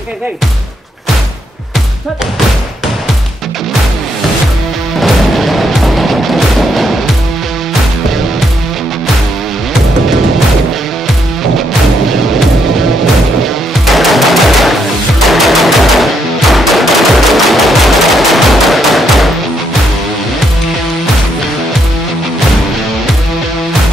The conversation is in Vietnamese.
Keng, keng, keng. Set.